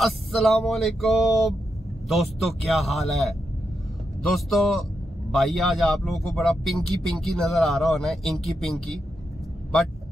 السلام علیکم۔ دوستو، کیا حال ہے؟ دوستو، بھائی، آج آپ لوگوں کو بڑا پنکی پنکی نظر آ رہا ہونا ہے، انکی پنکی۔ بٹ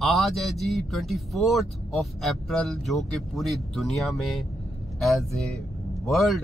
آج ہے جی ٹوینٹی فورتھ آف اپریل جو کہ پوری دنیا میں as a world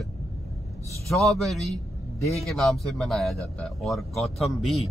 strawberry day کے نام سے منایا جاتا ہے۔ اور گوتھم بھی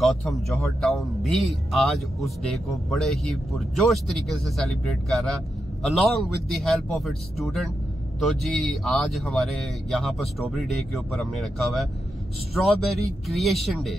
گوتھم جوہر ٹاؤن بھی آج اس ڈے کو بڑے ہی پرجوش طریقے سے سیلیبریٹ کر رہا ہے۔ along with the help of its student تو جی آج ہمارے یہاں پر سٹرابری ڈے کے اوپر ہم نے رکھا ہوا ہے۔ سٹرابری کریشن ڈے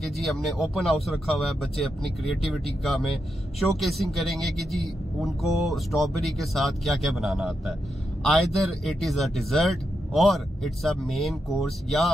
کہ جی ہم نے اوپن آؤس رکھا ہوا ہے، بچے اپنی کریٹیوٹی کا ہمیں شو کیسنگ کریں گے کہ جی ان کو سٹرابری کے ساتھ کیا کیا بنانا آتا ہے۔ Either it is a dessert اور اٹس اے مین کورس یا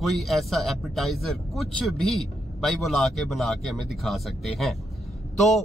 کوئی ایسا ایپیٹائزر کچھ بھی بھائی وہ لا کے بنا کے ہمیں دکھا سکتے ہیں۔ تو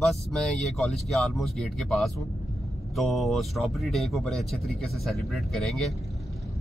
بس میں یہ کالج کے آلموسٹ گیٹ کے پاس ہوں۔ تو اسٹرابری ڈے کو بڑے اچھے طریقے سے سیلیبریٹ کریں گے۔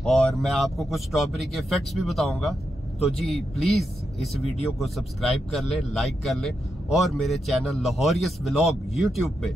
اور میں آپ کو کچھ سٹرابری کے فیکٹس بھی بتاؤں گا۔ تو جی پلیز اس ویڈیو کو سبسکرائب کر لیں لائک کر لیں۔ اور میرے چینل لاہوریس ولاگ یوٹیوب پہ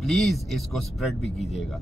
پلیز اس کو سپریڈ بھی کیجیے گا۔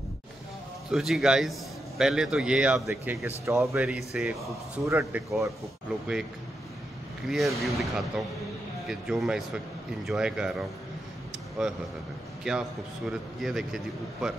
تو جی گائز پہلے تو یہ آپ دیکھیں کہ اسٹرابیری سے خوبصورت ڈیکور کو ایک کلیئر ویو دکھاتا ہوں کہ جو میں اس وقت انجوائے کر رہا ہوں۔ ہاں، ہاں، ہاں، کیا خوبصورت یہ دیکھیں جی اوپر۔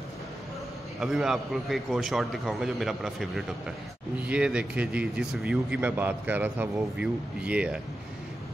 ابھی میں آپ کو ایک اور شاٹ دکھاؤں گا جو میرا بڑا فیوریٹ ہوتا ہے۔ یہ دیکھیں جی جس ویو کی میں بات کر رہا تھا، وہ ویو یہ ہے۔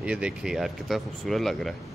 یہ دیکھیں یار، کتنا خوبصورت لگ رہا ہے۔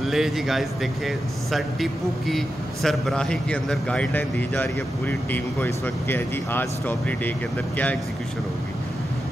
لے جی گائز دیکھیں سن ٹیپو کی سربراہی کے اندر گائیڈ لائن دی جا رہی ہے پوری ٹیم کو اس وقت کہ جی آج اسٹرابری ڈے کے اندر کیا ایگزیکیوشن ہوگی؟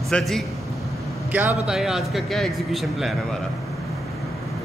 سر جی کیا بتائیں آج کا کیا ایگزیکیوشن پلان ہے ہمارا؟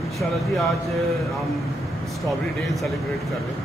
انشاءاللہ جی آج ہم اسٹرابری ڈے سیلیبریٹ کر لیں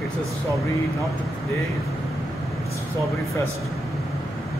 it's a strawberry not day strawberry fest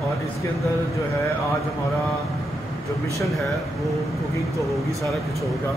اور اس کے اندر جو ہے، آج ہمارا جو مشن ہے، وہ کوکنگ تو ہوگی، سارا کچھ ہوگا۔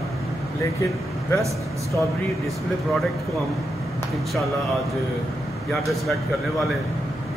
لیکن بیسٹ اسٹرابری ڈسپلے پروڈکٹ کو ہم انشاءاللہ آج یہاں پہ سلیکٹ کرنے والے ہیں۔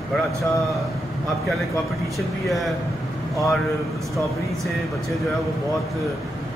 بڑا اچھا آپ کے لیں کمپٹیشن بھی ہے۔ اور اسٹرابری سے بچے جو ہے، وہ بہت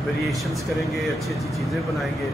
ویریشنس کریں گے، اچھی اچھی چیزیں بنائیں گے۔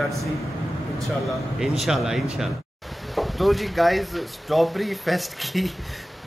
انشاءاللہ انشاءاللہ۔ تو جی گائز اسٹرابری فیسٹ کی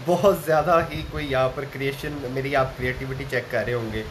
بہت زیادہ ہی کوئی یہاں پر کریشن میری آپ کریٹیوٹی چیک کر رہے ہوں گے۔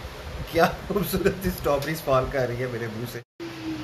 کیا خوبصورت اسٹرابری سپال کر رہی ہے میرے بھو سے؟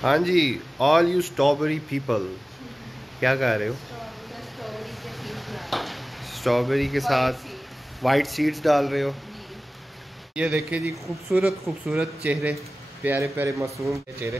ہاں جی آل یو اسٹرابری پیپل کیا کہہ رہے ہو؟ اسٹرابری کے ساتھ وائٹ سیڈز ڈال رہے ہو۔ یہ دیکھیں جی خوبصورت خوبصورت چہرے پیارے پیارے مصروم چہرے۔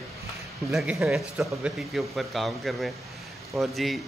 لگے ہیں اسٹرابیری کے اوپر کام کر رہے ہیں۔ اور جی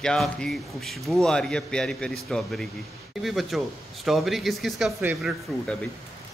کیا ہی خوشبو آ رہی ہے پیاری پیاری اسٹرابیری کی؟ بھی بچوں اسٹرابیری کس کس کا فیوریٹ فروٹ ہے بھائی؟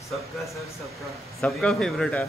سب کا سر سب کا سب کا فیوریٹ ہے۔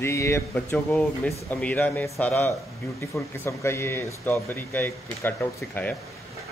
جی یہ بچوں کو مس امیرا نے سارا بیوٹیفل قسم کا یہ اسٹرابیری کا ایک کٹ آؤٹ سکھایا۔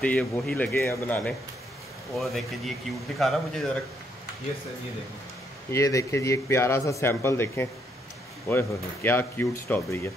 تو یہ وہی لگے ہیں بنانے۔ اور دیکھیں جی یہ کیوٹ دکھا رہا مجھے ذرا۔ یہ سر یہ دیکھیں۔ یہ دیکھیں جی ایک پیارا سا سیمپل دیکھیں۔ کیا کیوٹ اسٹرابری ہے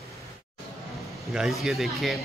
گائز یہ دیکھیں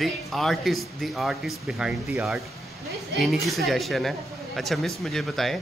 the artist the artist behind the art انہی کی سجیشن ہے۔ اچھا مس مجھے بتائیں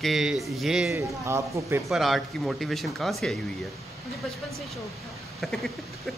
کہ یہ آپ کو پیپر آرٹ کی موٹیویشن کہاں سے آئی ہوئی ہے؟ مجھے بچپن سے شوق تھا۔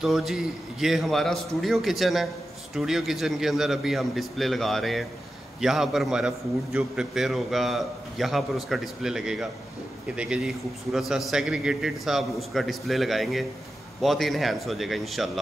تو جی یہ ہمارا اسٹوڈیو کچن ہے۔ اسٹوڈیو کچن کے اندر ابھی ہم ڈسپلے لگا رہے ہیں۔ یہاں پر ہمارا فوڈ جو پریپیئر ہوگا یہاں پر اس کا ڈسپلے لگے گا۔ یہ دیکھیں جی خوبصورت سا سیگریگیٹڈ سا اس کا ڈسپلے لگائیں گے۔ بہت ہی انہینس ہو جائے گا انشاءاللہ۔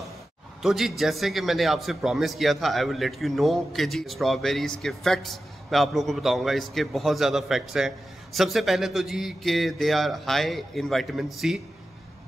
تو جی جیسے کہ میں نے آپ سے پرومس کیا تھا آئی ول لیٹ یو نو کہ جی اسٹرابیریز کے فیکٹس میں آپ لوگوں کو بتاؤں گا۔ اس کے بہت زیادہ فیکٹس ہیں۔ سب سے پہلے تو جی کہ they are high in vitamin C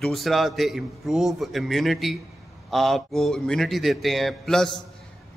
دوسرا دے امپروو امیونٹی آپ کو امیونٹی دیتے ہیں۔ Plus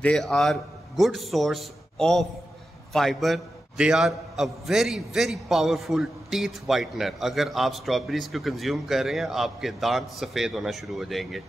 they are good source of fibre they are a very very powerful teeth whitener اگر آپ اسٹرابریز کو کنزیوم کر رہے ہیں، آپ کے دانت سفید ہونا شروع ہو جائیں گے۔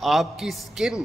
آپ کی اسکن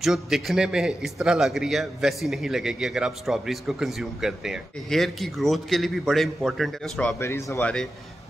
جو دکھنے میں اس طرح لگ رہی ہے، ویسی نہیں لگے گی اگر آپ اسٹرابریز کو کنزیوم کرتے ہیں۔ ہیئر کی گروتھ کے لیے بھی بڑے امپورٹنٹ ہیں۔ اسٹرابیریز ہمارے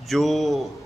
جو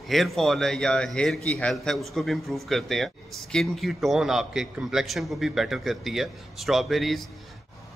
ہیئر فال ہے یا ہیئر کی ہیلتھ ہے، اس کو بھی امپروو کرتے ہیں۔ اسکن کی ٹون آپ کے کمپلیکشن کو بھی بیٹر کرتی ہے۔ اسٹرابیریز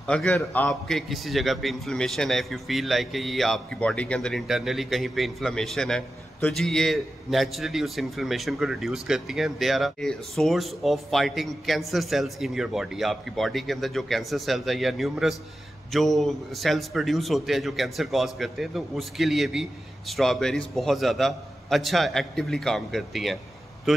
اگر آپ کے کسی جگہ پہ انفلمیشن ہے اف یو فیل لائک کہ یہ آپ کی باڈی کے اندر انٹرنلی کہیں پہ انفلمیشن ہے، تو جی یہ نیچرلی اس انفلمیشن کو ریڈیوس کرتی ہیں۔ They are a source of fighting cancer cells in your body آپ کی باڈی کے اندر جو کینسر سیلز ہیں یا نیومرس جو سیلس پروڈیوس ہوتے ہیں، جو کینسر کاز کرتے ہیں، تو اس کے لیے بھی اسٹرابیریز بہت زیادہ اچھا ایکٹیولی کام کرتی ہیں۔ تو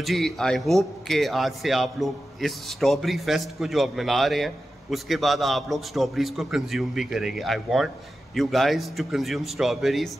جی آئی ہوپ کہ آج سے آپ لوگ اس اسٹرابری فیسٹ کو جو آپ منا رہے ہیں اس کے بعد آپ لوگ اسٹرابریز کو کنزیوم بھی کریں گے. I want you guys to consume strawberries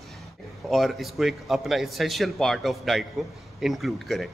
اور اس کو ایک اپنا اسینشیل پارٹ آف ڈائٹ کو انکلوڈ کریں.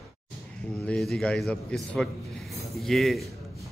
لے جی گائز اب اس وقت یہ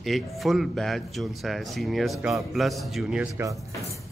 ایک فل بیچ جو سا ہے سینئرس کا پلس جونیئرس کا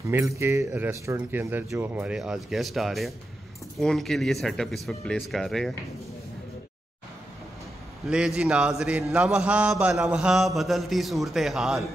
مل کے ریسٹورنٹ کے اندر جو ہمارے آج گیسٹ آ رہے ہیں، ان کے لیے سیٹ اپ اس وقت پلیس کر رہے ہیں۔ لے جی ناظرین، لمحہ با لمحہ بدلتی صورت حال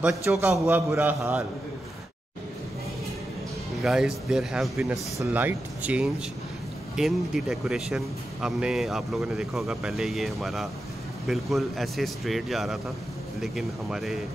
بچوں کا ہوا برا حال۔ Guys there have been a slight change in the decoration ہم نے آپ لوگوں نے دیکھا ہوگا، پہلے یہ ہمارا بالکل ایسے اسٹریٹ جا رہا تھا، لیکن ہمارے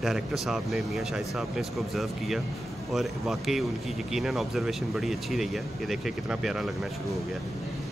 ڈائریکٹر صاحب نے، میاں شاہد صاحب نے اس کو آبزرو کیا اور واقعی ان کی یقیناً آبزرویشن بڑی اچھی رہی ہے۔ یہ دیکھیں کتنا پیارا لگنا شروع ہو گیا۔ ہے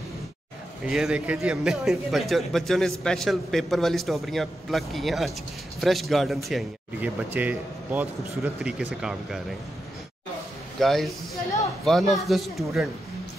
یہ دیکھیں جی ہم نے بچوں بچوں نے اسپیشل پیپر والی اسٹرابریاں پلگ کی ہیں آج فریش گارڈن سے آئی ہیں۔ یہ بچے بہت خوبصورت طریقے سے کام کر رہے ہیں۔ Guys one of the student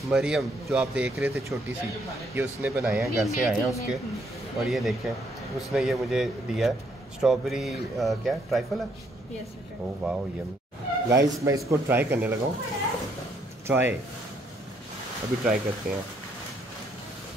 Maryam جو آپ دیکھ رہے تھے چھوٹی سی یہ اس نے بنائے ہیں گھر سے آئے ہیں اس کے۔ اور یہ دیکھیں اس نے یہ مجھے دیا ہے۔ اسٹرابری کیا؟ ٹرائفل ہے؟ او واو یم گائز میں اس کو ٹرائی کرنے لگا ہوں۔ ٹرائی ابھی ٹرائی کرتے ہیں۔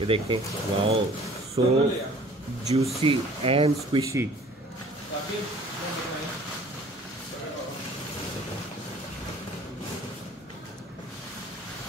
یہ دیکھیں۔ Wow so juicy and squishy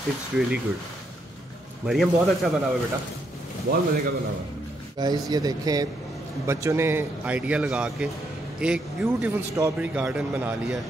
it's really good Maryam, بہت اچھا بنا ہوا بیٹا۔ بہت مزے کا بنا ہوا گائز یہ دیکھیں، بچوں نے آئیڈیا لگا کے ایک بیوٹیفل اسٹرابری گارڈن بنا لیا ہے۔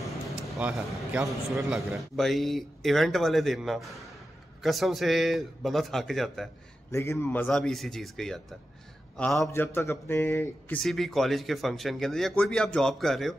واہ، کیا خوبصورت لگ رہا ہے۔ بھائی ایونٹ والے دن نا، قسم سے بندہ تھک جاتا ہے۔ لیکن مزہ بھی اسی چیز کا ہی آتا ہے۔ آپ جب تک اپنے کسی بھی کالج کے فنکشن کے اندر یا کوئی بھی آپ جاب کر رہے ہو،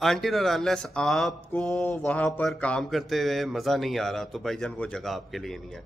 آنٹی اور انلیس آپ کو وہاں پر کام کرتے ہوئے مزہ نہیں آ رہا، تو بھائی جان وہ جگہ آپ کے لیے نہیں ہے۔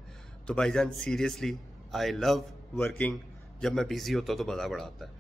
تو بھائی جان سیریسلی آئی لو ورکنگ جب میں بیزی ہوتا ہوں تو مزہ بڑا آتا ہے۔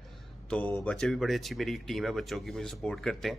تو بچے بھی بڑی اچھی میری ٹیم ہے، بچوں کی مجھے سپورٹ کرتے ہیں۔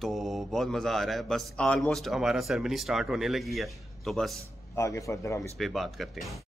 تو بہت مزہ آ رہا ہے۔ بس آلموسٹ ہمارا سرمنی سٹارٹ ہونے لگی ہے۔ تو بس آگے فردر ہم اس پہ بات کرتے ہیں۔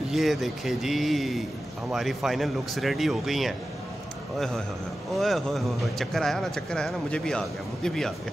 یہ دیکھیں جی ہماری فائنل لکس ریڈی ہو گئی ہیں۔ اوئے ہوئے ہوئے اوئے ہوئے ہوئے چکر آیا نا، چکر آیا نا، مجھے بھی آ گیا، مجھے بھی آ گیا۔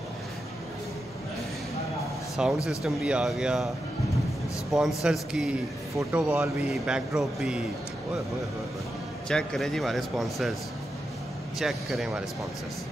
ساؤنڈ سسٹم بھی آ گیا اسپانسرس کی فوٹو وال بھی بیک ڈراپ بھی۔ اوئے ہوئے ہوئے ہوئے چیک کریں جی ہمارے اسپانسرس چیک کریں ہمارے اسپانسرس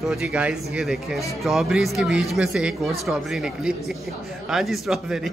تو جی گائز یہ دیکھیں اسٹرابریز کے بیچ میں سے ایک اور اسٹرابری نکلی۔ ہاں جی اسٹرابیری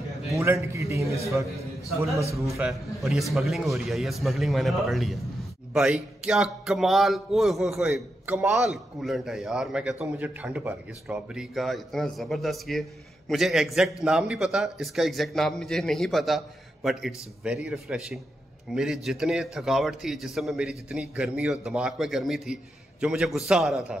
ہے اور یہ اسمگلنگ ہو رہی ہے یہ اسمگلنگ میں نے پکڑ لی ہے۔ بھائی کیا کمال اوئے ہوئے ہوئے کمال کولنٹ ہے یار۔ میں کہتا ہوں مجھے ٹھنڈ پڑ گئی اسٹرابری کا اتنا زبردست یہ۔ مجھے ایگزیکٹ نام نہیں پتا اس کا ایگزیکٹ نام مجھے نہیں پتا بٹ اٹس ویری ریفریشنگ میری جتنی تھکاوٹ تھی جسم میں میری جتنی گرمی اور دماغ میں گرمی تھی جو مجھے غصہ آ رہا تھا۔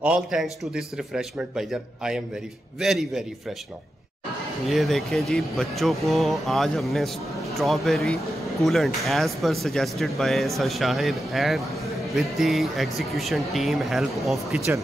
All thanks to this refreshment بھائی جان I am very very very fresh now یہ دیکھیں جی بچوں کو آج ہم نے strawberry coolant as per suggested by sir Shahid and with the execution team help of kitchen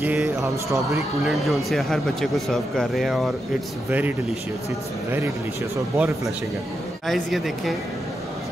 یہ ہم اسٹرابیری کولنٹ جو ان سے ہر بچے کو سرو کر رہے ہیں اور it's very delicious it's very delicious اور بہت ریفریشنگ ہے۔ گائز یہ دیکھیں،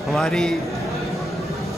ہماری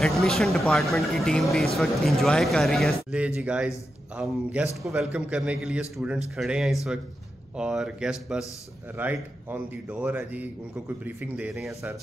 ایڈمیشن ڈپارٹمنٹ کی ٹیم بھی اس وقت انجوائے کر رہی ہے۔ لے جی گائز ہم گیسٹ کو ویلکم کرنے کے لیے اسٹوڈنٹس کھڑے ہیں اس وقت۔ اور گیسٹ بس رائٹ آن دی ڈور ہے جی ان کو کوئی بریفنگ دے رہے ہیں سر۔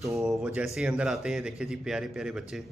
تو وہ جیسے ہی اندر آتے ہیں، دیکھیں جی پیارے پیارے بچے۔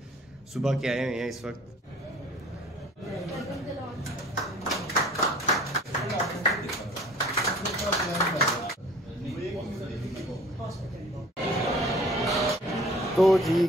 صبح کے آئے ہوئے ہیں اس وقت۔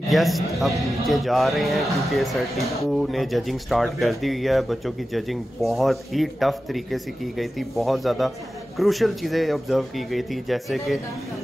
گیسٹ اب نیچے جا رہے ہیں کیونکہ سر ٹیپو نے ججنگ سٹارٹ کر دی ہوئی ہے۔ بچوں کی ججنگ بہت ہی ٹف طریقے سے کی گئی تھی۔ بہت زیادہ کروشل چیزیں آبزرو کی گئی تھی۔ جیسے کہ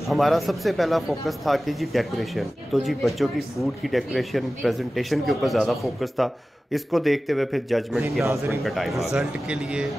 ہمارا سب سے پہلا فوکس تھا کہ جی ڈیکوریشن تو جی بچوں کی فوڈ کی ڈیکوریشن پریزنٹیشن کے اوپر زیادہ فوکس تھا۔ اس کو دیکھتے ہوئے پھر ججمنٹ کی ناظرین کا ٹائم رزلٹ کے لیے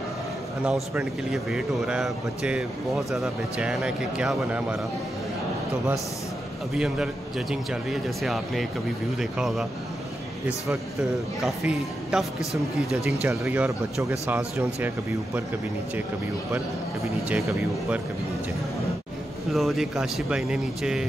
اناؤنسمنٹ کے لیے ویٹ ہو رہا ہے۔ بچے بہت زیادہ بے چین ہے کہ کیا بنا ہمارا۔ تو بس ابھی اندر ججنگ چل رہی ہے، جیسے آپ نے ایک ابھی ویو دیکھا ہوگا، اس وقت کافی ٹف قسم کی ججنگ چل رہی ہے اور بچوں کے سانس جو سے ہیں، کبھی اوپر، کبھی نیچے، کبھی اوپر، کبھی نیچے، کبھی اوپر، کبھی نیچے۔ لو جی کاشف بھائی نے نیچے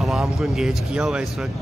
عوام کو انگیج کیا ہوا اس وقت۔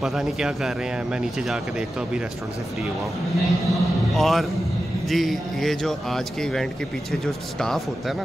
پتہ نہیں کیا کر رہے ہیں، میں نیچے جا کے دیکھتا ہوں، ابھی ریسٹورنٹ سے فری ہوا ہوں۔ اور جی یہ جو آج کے ایونٹ کے پیچھے جو سٹاف ہوتا ہے نا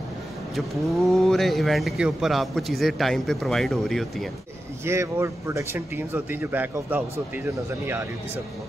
جو پورے ایونٹ کے اوپر آپ کو چیزیں ٹائم پہ پرووائڈ ہو رہی ہوتی ہیں۔ یہ وہ پروڈکشن ٹیمز ہوتی ہیں جو بیک آف دا ہاؤس ہوتی ہے جو نظر نہیں آ رہی ہوتی سب کو۔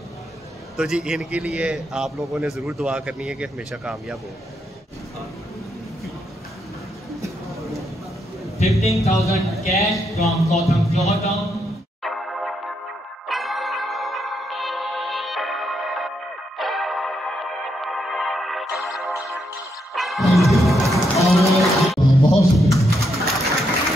تو جی ان کے لیے آپ لوگوں نے ضرور دعا کرنی ہے کہ ہمیشہ کامیاب ہو Fifteen thousand cash from Gotham Clottown. بہت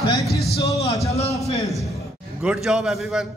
تھینک یو سو مچ اللہ حافظ گڈ جاب ایوری ون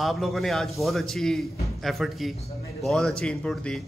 آپ لوگوں نے آج بہت اچھی ایفرٹ کی، بہت اچھی انپٹ دی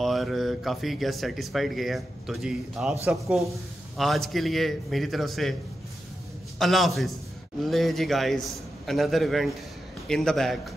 اور کافی گیسٹ سیٹسفائڈ گئے ہیں۔ تو جی آپ سب کو آج کے لیے میری طرف سے اللہ حافظ۔ لے جی گائز اندر ایونٹ ان دا بیک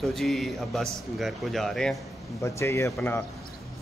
تو جی اب بس گھر کو جا رہے ہیں۔ بچے یہ اپنا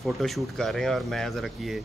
فوٹو شوٹ کر رہے ہیں اور میں ذرا یہ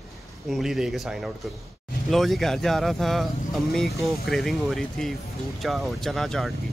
انگلی دے کے سائن آؤٹ کروں۔ لو جی گھر جا رہا تھا، امی کو کریونگ ہو رہی تھی فروٹ چا چنا چاٹ کی۔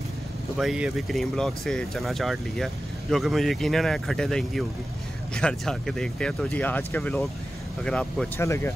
تو بھائی، ابھی کریم بلاک سے چنا چاٹ لیا جو کہ مجھے یقیناً ہے کھٹے دیں گی ہوگی۔ گھر جا کے دیکھتے ہیں۔ تو جی آج کا بلاگ اگر آپ کو اچھا لگا،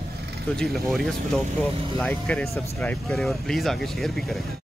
تو جی لاہوریس بلاگ کو لائک کریں سبسکرائب کریں اور پلیز آگے شیئر بھی کریں۔